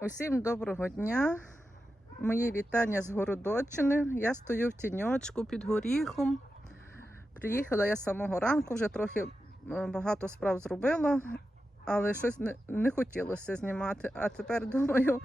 Усім доброго дня. Мої вітання з Городоччини. Я стою в тіньочку під горіхом. Приїхала я самого ранку, вже трохи е, багато справ зробила, але щось не, не хотілося знімати. А тепер думаю,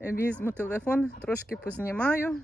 візьму телефон, трошки познімаю.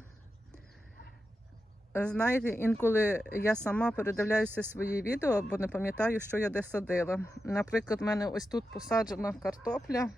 Знаєте, інколи я сама передивляюся свої відео, бо не пам'ятаю, що я де садила. Наприклад, в мене ось тут посаджена картопля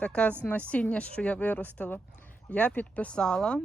така з насіння, що я виростила. Я підписала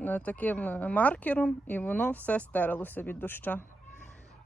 е, таким маркером, і воно все стерилося від доща.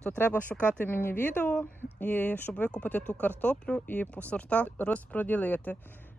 То треба шукати мені відео, і щоб викупити ту картоплю і по сортах розподілити.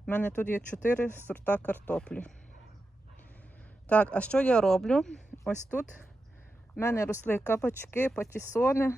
У мене тут є чотири сорта картоплі. Так, а що я роблю? Ось тут в мене росли кабачки, патісони,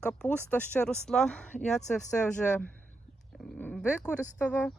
капуста ще росла. Я це все вже використала.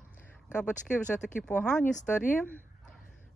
Кабачки вже такі погані, старі,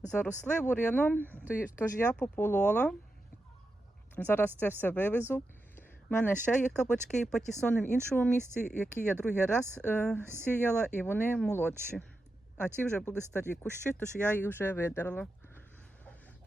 заросли бур'яном, тож я пополола. Зараз це все вивезу. У мене ще є кабачки і патісони в іншому місці, які я другий раз е, сіяла, і вони молодші. А ті вже були старі кущі, тож я їх вже видерла.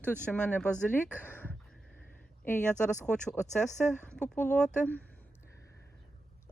Тут ще в мене базилік. І я зараз хочу оце все пополоти.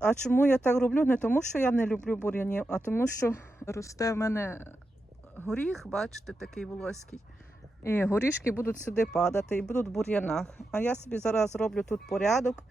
А чому я так роблю? Не тому, що я не люблю бур'янів, а тому, що росте в мене горіх, бачите, такий волоський. І горішки будуть сюди падати і будуть в бур'янах. А я собі зараз зроблю тут порядок,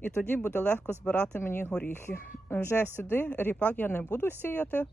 і тоді буде легко збирати мені горіхи. Вже сюди ріпак я не буду сіяти.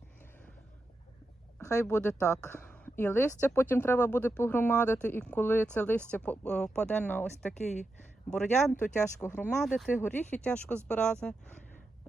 Хай буде так. І листя потім треба буде погромадити, і коли це листя е, впаде на ось такий бур'ян, то тяжко громадити, горіхи тяжко збирати.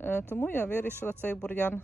Е, Тому я вирішила цей бур'ян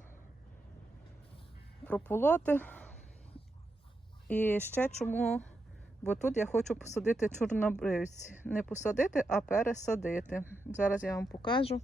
прополоти. І ще чому? Бо тут я хочу посадити чорнобривці. Не посадити, а пересадити. Зараз я вам покажу.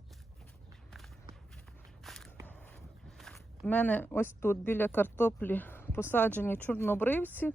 У мене ось тут біля картоплі посаджені чорнобривці.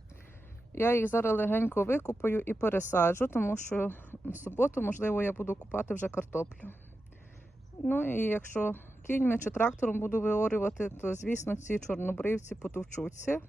Я їх зараз легенько викопаю і пересаджу, тому що в суботу, можливо, я буду купати вже картоплю. Ну і якщо кіньми чи трактором буду виорювати, то звісно ці чорнобривці потовчуться.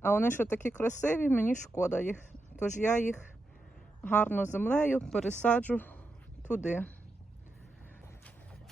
А вони ще такі красиві, мені шкода їх. Тож я їх гарно землею пересаджу туди.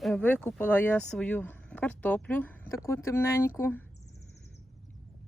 Е, Викупила я свою картоплю, таку темненьку.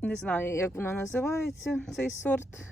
Не знаю, як вона називається, цей сорт.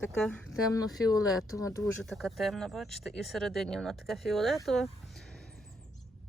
Така темно-фіолетова, дуже така темна, бачите, і всередині вона така фіолетова.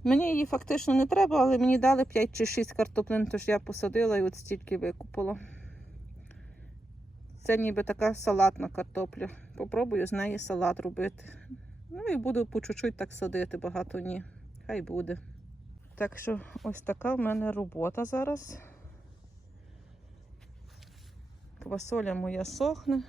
Мені її фактично не треба, але мені дали 5 чи 6 картоплин, тож я посадила і от стільки викупила. Це ніби така салатна картопля. Попробую з неї салат робити. Ну і буду по чуть-чуть так садити, багато ні. Хай буде. Так що ось така в мене робота зараз. Квасоля моя сохне.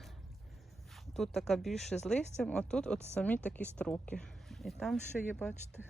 Тут така більше з листям, а тут от самі такі струки. І там ще є, бачите.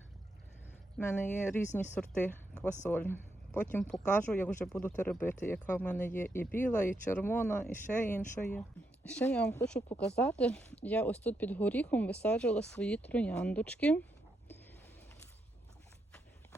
У мене є різні сорти квасолі. Потім покажу, як вже буду теребити, яка в мене є і біла, і червона, і ще інша є. Ще я вам хочу показати, я ось тут під горіхом висаджувала свої трояндочки.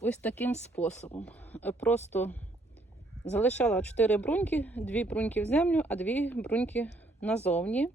Ось таким способом. Просто залишала 4 бруньки, 2 бруньки в землю, а 2 бруньки назовні.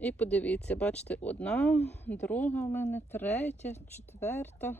І подивіться, бачите, одна, друга в мене, третя, четверта,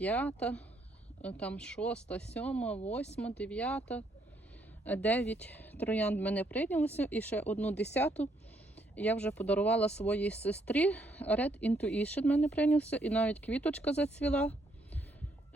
п'ята, там шоста, сьома, восьма, дев'ята, дев'ять троянд мене прийнялося і ще одну десяту. Я вже подарувала своїй сестрі. Red Intuition мене прийнявся, і навіть квіточка зацвіла.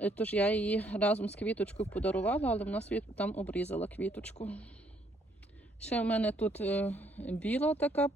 Е, Тож я її разом з квіточкою подарувала, але вона собі там обрізала квіточку. Ще в мене тут е, біла така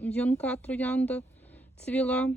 юнка троянда цвіла,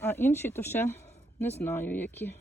а інші то ще не знаю які.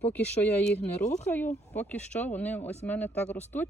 Поки що я їх не рухаю, поки що вони ось в мене так ростуть.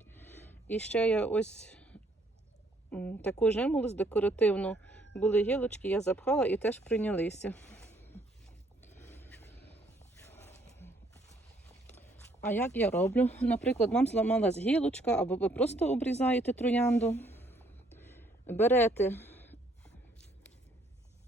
І ще я ось таку жимолость декоративну були гілочки, я запхала і теж прийнялися. А як я роблю? Наприклад, вам зламалась гілочка, або ви просто обрізаєте троянду, берете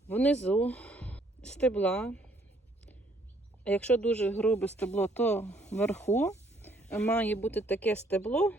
внизу стебла. А якщо дуже грубе стебло, то вверху. має бути таке стебло,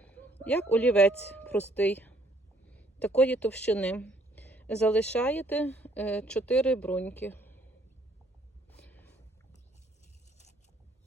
як олівець простий, такої товщини. Залишаєте 4 бруньки.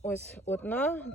Ось одна,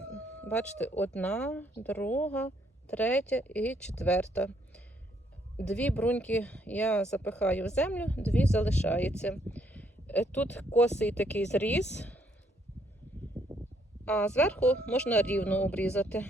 бачите, одна, друга, третя і четверта. Дві бруньки я запихаю в землю, дві залишаються. Е, Тут косий такий зріз, а зверху можна рівно обрізати.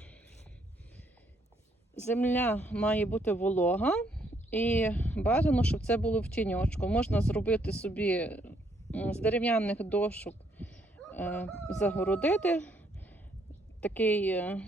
Земля має бути волога і бажано, щоб це було в тіньочку. Можна зробити собі з дерев'яних дошок, е, загородити такий е,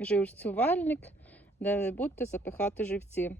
живцювальник, де будете запихати живці.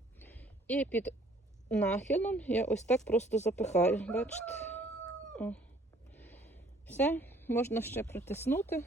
І під нахилом я ось так просто запихаю. Бачите? Все, можна ще притиснути.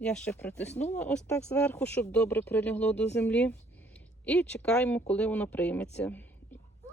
Я ще притиснула ось так зверху, щоб добре прилягло до землі. І чекаємо, коли воно прийметься.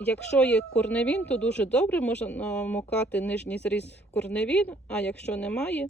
Якщо є корневін, то дуже добре, можна намокати нижній зріз корневін, а якщо немає,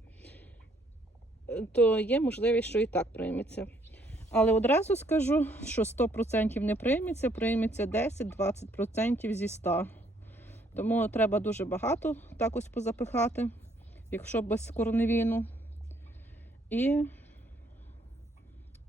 то є можливість, що і так прийметься. Але одразу скажу, що 100% не прийметься, прийметься 10-20% зі 100. Тому треба дуже багато так ось позапихати, якщо без корневіну. І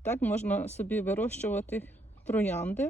так можна собі вирощувати троянди.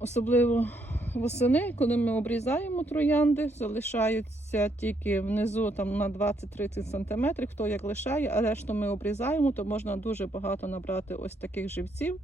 Особливо восени, коли ми обрізаємо троянди, залишаються тільки внизу там, на 20-30 см, хто як лишає, а решту ми обрізаємо, то можна дуже багато набрати ось таких живців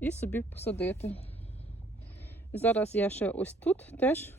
і собі посадити. Зараз я ще ось тут теж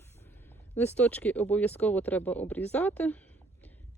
листочки обов'язково треба обрізати.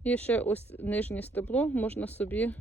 І ще ось нижнє стебло можна собі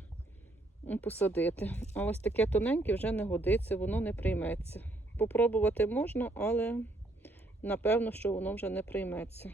посадити. А ось таке тоненьке вже не годиться, воно не прийметься. Попробувати можна, але напевно, що воно вже не прийметься.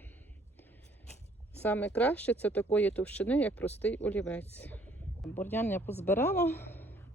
Саме краще це такої товщини, як простий олівець. Бур'ян я позбирала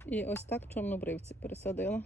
і ось так чорнобривці пересадила.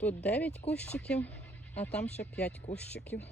Тут 9 кущиків, а там ще 5 кущиків.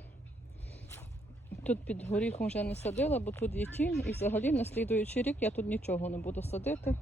Тут під горіхом вже не садила, бо тут є тінь, і взагалі на слідуючий рік я тут нічого не буду садити,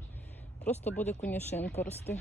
просто буде конюшинка рости.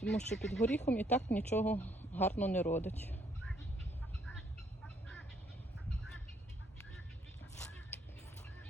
Тому що під горіхом і так нічого гарно не родить.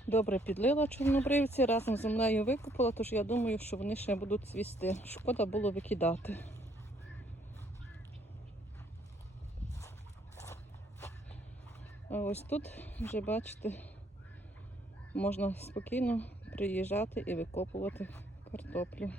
Добре підлила чорнобривці, разом з землею викопала, тож я думаю, що вони ще будуть цвісти. Шкода було викидати. А ось тут вже бачите, можна спокійно приїжджати і викопувати картоплю.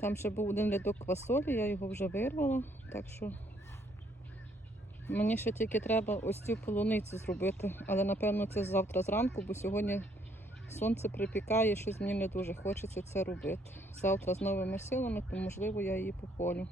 Там ще був один рядок квасолі, я його вже вирвала, так що мені ще тільки треба ось цю полуницю зробити, але напевно це завтра зранку, бо сьогодні сонце припікає, щось мені не дуже хочеться це робити. Завтра з новими силами, то можливо я її пополю.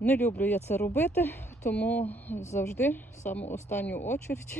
Не люблю я це робити, тому завжди, в саму останню очередь,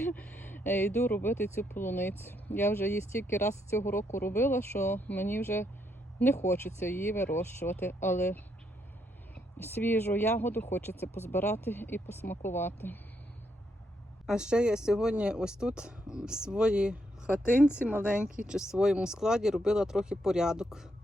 е, йду робити цю полуницю. Я вже її стільки раз цього року робила, що мені вже не хочеться її вирощувати, але свіжу ягоду хочеться позбирати і посмакувати. А ще я сьогодні ось тут в своїй хатинці маленькій чи в своєму складі робила трохи порядок.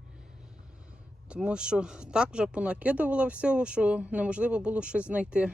Тому що так вже понакидувала всього, що неможливо було щось знайти.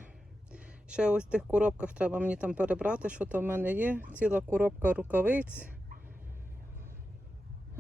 Ще ось в тих коробках треба мені там перебрати, що там в мене є. Ціла коробка рукавиць.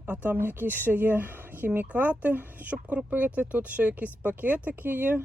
А там якісь ще є хімікати, щоб кропити. Тут ще якісь пакетики є.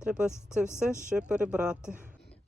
Треба це все ще перебрати.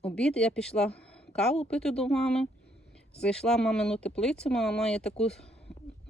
Обід я пішла каву пити до мами. Зайшла в мамину теплицю. Мама має таку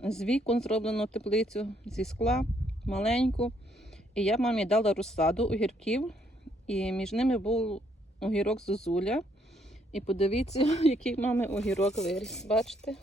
з вікон зроблену теплицю зі скла маленьку. І я мамі дала розсаду огірків, і між ними був огірок зозуля. І подивіться, який мами огірок виріс. Бачите?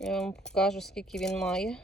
Я вам покажу, скільки він має.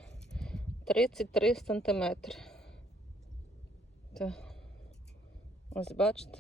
33 сантиметри. Ось бачите.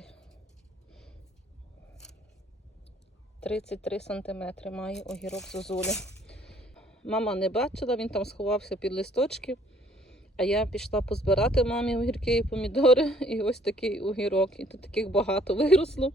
33 сантиметри має огірок зозуля. Мама не бачила, він там сховався під листочки. А я пішла позбирати мамі огірки і помідори. І ось такий огірок. І тут таких багато виросло.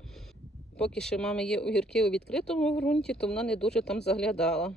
Поки ще мами є огірки у відкритому ґрунті, то вона не дуже там заглядала.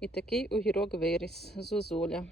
І такий огірок виріс, зозуля.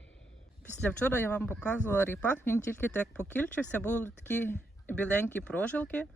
Після вчора я вам показувала ріпак, він тільки так покільчився, були такі біленькі прожилки.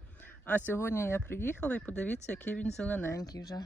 А сьогодні я приїхала і подивіться, який він зелененький вже.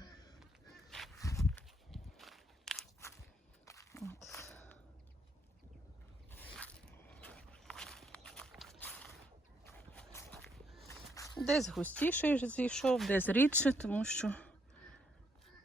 Десь густіший вже зійшов, десь рідше, тому що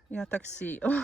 я так сію.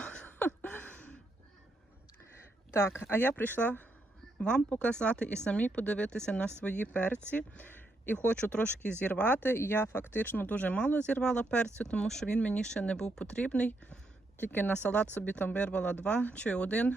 Так, а я прийшла вам показати і самі подивитися на свої перці. І хочу трошки зірвати. Я фактично дуже мало зірвала перцю, тому що він мені ще не був потрібний. Тільки на салат собі там вирвала два чи один.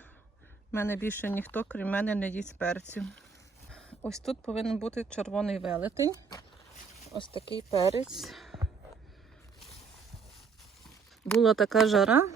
У мене більше ніхто, крім мене, не їсть перцю. Ось тут повинен бути червоний велетень. Ось такий перець. Була така жара,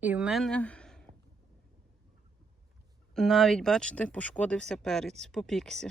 і в мене навіть, бачите, пошкодився перець, попікся.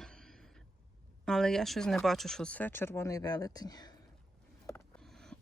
Але я щось не бачу, що це червоний велетень.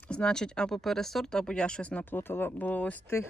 Значить, або пересорт, або я щось наплутала, бо ось тих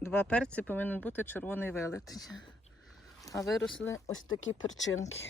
два перці повинен бути червоний велетень. А виросли ось такі перчинки.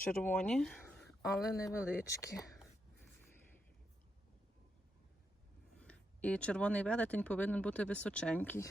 Червоні, але невеличкі. І червоний велетень повинен бути височенький.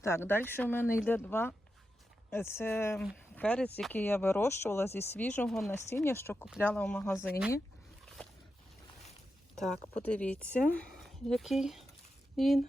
Так, далі в мене йде два. Це перець, який я вирощувала зі свіжого насіння, що купляла в магазині. Так, подивіться, який він.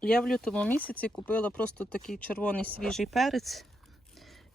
Я в лютому місяці купила просто такий червоний свіжий перець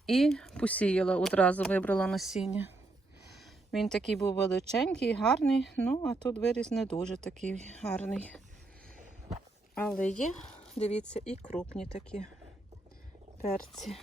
і посіяла одразу, вибрала насіння. Він такий був величенький, гарний, ну а тут виріс не дуже такий гарний. Але є, дивіться, і крупні такі перці.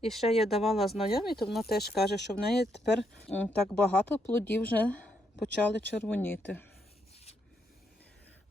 І ще я давала знайомій, то вона теж каже, що в неї тепер так багато плодів вже почали червоніти.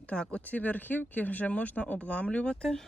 Так, оці верхівки вже можна обламлювати,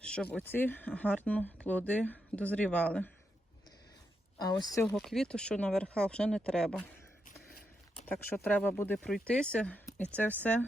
щоб оці гарно плоди дозрівали. А ось цього квіту, що на верхах, вже не треба. Так що треба буде пройтися і це все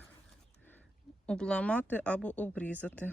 обламати або обрізати.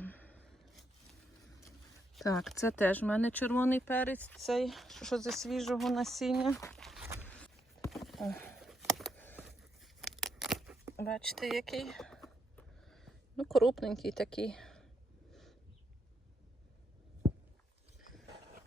Так, це теж в мене червоний перець, цей, що зі свіжого насіння. Бачите, який? Ну, крупненький такий.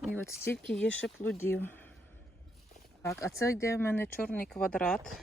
І от стільки є ще плодів. Так, а це йде в мене чорний квадрат.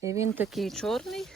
І він такий чорний,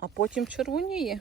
а потім червоніє.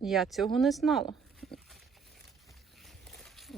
Я цього не знала.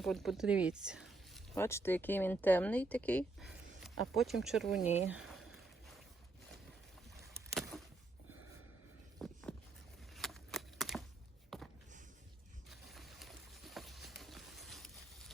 От подивіться. Бачите, який він темний такий, а потім червоніє.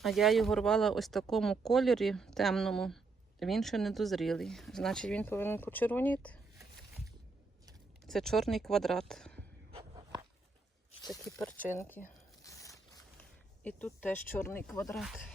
А я його рвала ось в такому кольорі темному. Він ще не дозрілий. Значить, він повинен почервоніти. Це чорний квадрат. Такі перчинки. І тут теж чорний квадрат.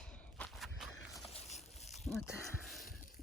От.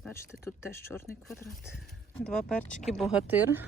Бачите, тут теж чорний квадрат. Два перчики богатир.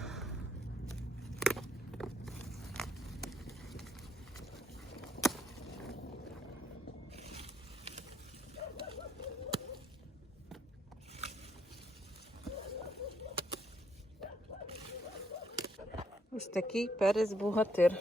Ось такий перець богатир.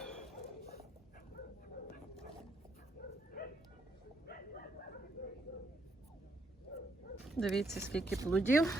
Дивіться, скільки плодів.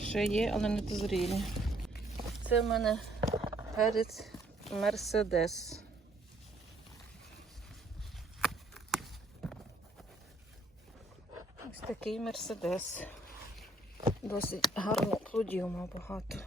Ще є, але не дозрілі. Це в мене перець Мерседес. Ось такий Мерседес. Досить гарно плодів мав багато.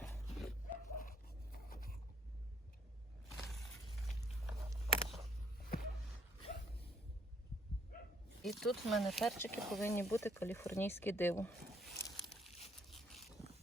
І тут в мене перчики повинні бути каліфорнійське диво.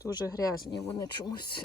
Дуже грязні вони чомусь.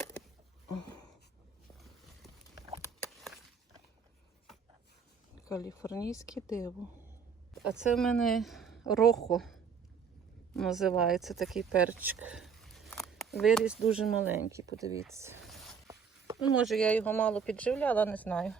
Каліфорнійське диво. А це в мене рохо. називається такий перчик. Виріс дуже маленький, подивіться. Може, я його мало підживляла, не знаю.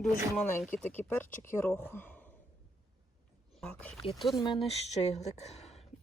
Дуже маленький такий перчик і роху. Так, і тут в мене щиглик.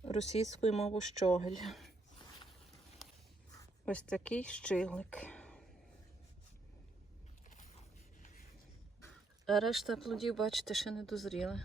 Російською мовою щогель. Ось такий щиглик. А решта плодів, бачите, ще не дозріли.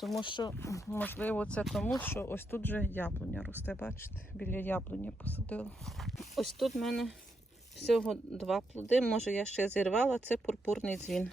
Тому що, можливо, це тому, що ось тут вже яблуня росте, бачите? Біля яблуні посадила. Ось тут в мене всього два плоди. Може, я ще зірвала, це пурпурний дзвін.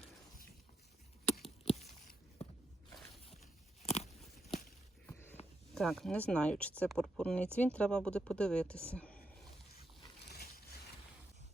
Так, не знаю, чи це пурпурний дзвін, треба буде подивитися.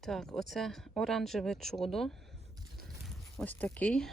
Так, оце оранжеве чудо. Ось такий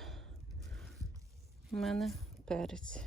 у мене перець.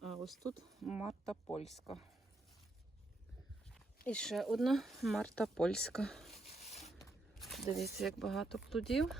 А ось тут Марта Польська. І ще одна Марта Польська. Дивіться, як багато плодів.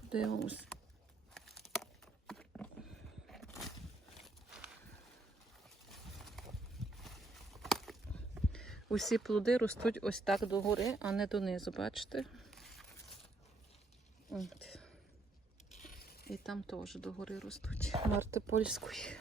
Подивимось. Усі плоди ростуть ось так догори, а не донизу, бачите? От. І там теж догори ростуть. Марти польської.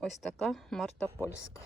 Ось така Марта польська.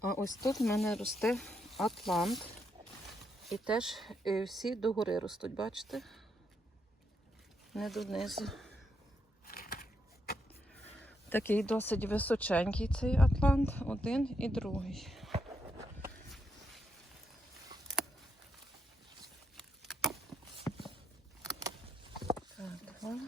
А ось тут в мене росте Атлант. І теж всі догори ростуть, бачите? Не донизу. Такий досить височенький цей Атлант, один і другий. Так, два.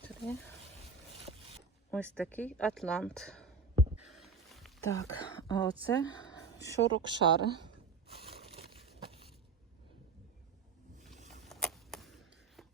Три. Ось такий Атлант. Так, а оце шорокшари.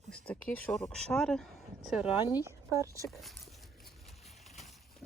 Ось такий шорокшари. Це ранній перчик.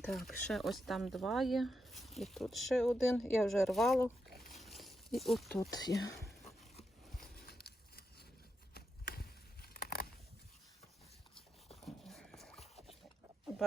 Так, ще ось там два є. І тут ще один. Я вже рвала. І отут є.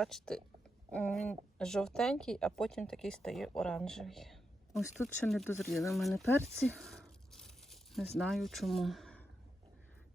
Бачите, він жовтенький, а потім такий стає оранжевий. Ось тут ще не дозріли в мене перці. Не знаю чому.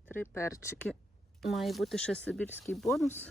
Три перчики. Має бути ще сибірський бонус.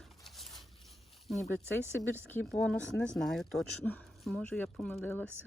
Ніби цей сибірський бонус, не знаю точно. Може я помилилася.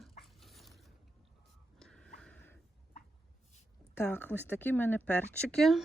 Так, ось такі в мене перчики.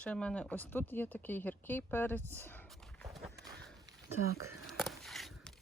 Ще в мене ось тут є такий гіркий перець. Так,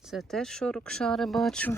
це теж шорокшари бачу.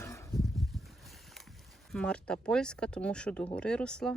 Марта польська, тому що догори росла.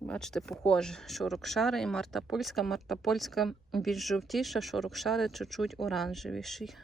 Бачите, похоже, шорокшари і Марта польська. Марта польська більш жовтіша, шорокшари чуть-чуть оранжевіші.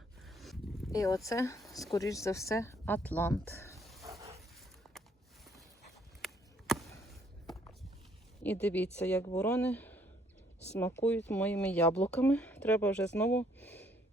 І оце, скоріш за все, Атлант. І дивіться, як ворони смакують моїми яблуками. Треба вже знову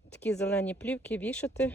такі зелені плівки вішати,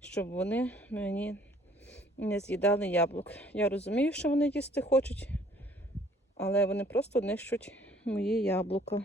щоб вони мені не з'їдали яблук. Я розумію, що вони їсти хочуть, але вони просто нищуть мої яблука.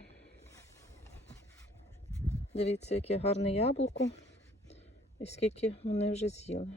Дивіться, яке гарне яблуко і скільки вони вже з'їли.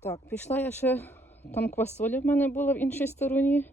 Так, пішла я ще, там квасоля в мене була в іншій стороні.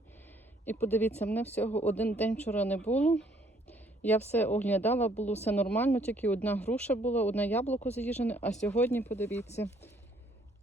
І подивіться, мене всього один день вчора не було. Я все оглядала, було все нормально, тільки одна груша була, одне яблуко заїжджене, а сьогодні, подивіться,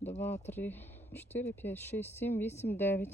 2, 3, 4, 5, 6, 7, 8, 9.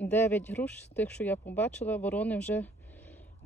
9 груш, тих, що я побачила, ворони вже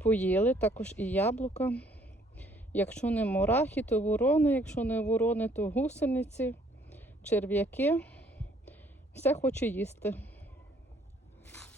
поїли, також і яблука. Якщо не мурахи, то ворони, якщо не ворони, то гусениці, черв'яки. Все хоче їсти.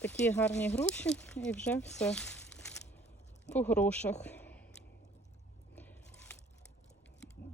Такі гарні груші і вже все по грушах.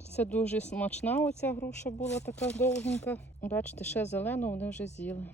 Це дуже смачна оця груша була така довгенька. Бачите, ще зелену вони вже з'їли.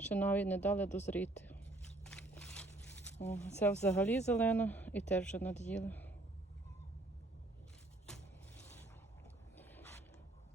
Ще навіть не дали дозріти. О, ця взагалі зелена і теж вже над'їла.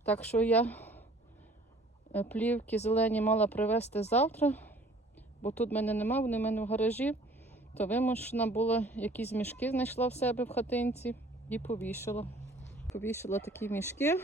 Так що я плівки зелені мала привезти завтра, бо тут мене нема, вони в мене в гаражі, то вимушена була якісь мішки знайшла в себе в хатинці і повішала. Повішала такі мішки.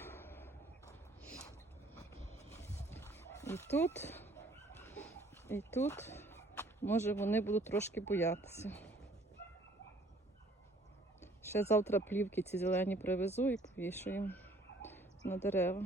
І тут, і тут, може, вони будуть трошки боятися. Ще завтра плівки ці зелені привезу і повішаю на дерева.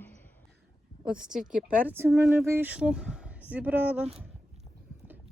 От стільки перців в мене вийшло, зібрала.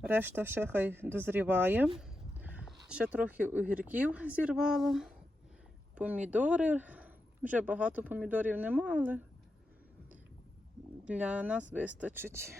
Решта ще хай дозріває. Ще трохи огірків зірвала. Помідори. Вже багато помідорів нема, але для нас вистачить.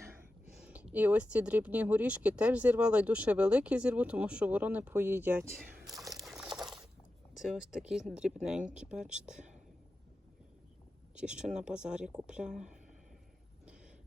І ось ці дрібні горішки теж зірвала, йду ще великі зірву, тому що ворони поїдять. Це ось такі дрібненькі, бачите. Ті, що на базарі купляла.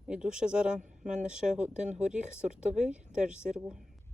Іду ще зараз в мене ще один горіх сортовий, теж зірву.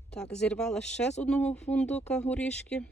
Так, зірвала ще з одного фундука горішки,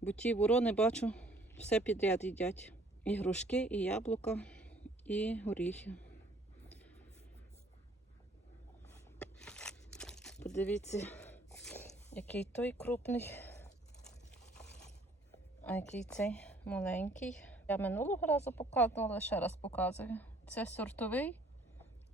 бо ті ворони бачу, все підряд їдять. І грушки, і яблука, і горіхи. Подивіться, який той крупний, а який цей маленький. Я минулого разу показувала, ще раз показую. Це сортовий,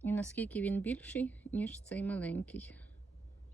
і наскільки він більший, ніж цей маленький,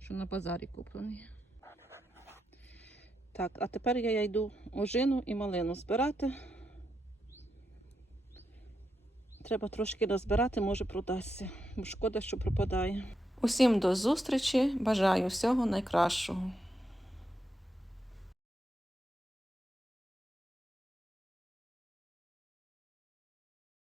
що на базарі куплений. Так, а тепер я йду ожину і малину збирати. Треба трошки назбирати, може продасться, бо шкода, що пропадає. Усім до зустрічі. Бажаю всього найкращого.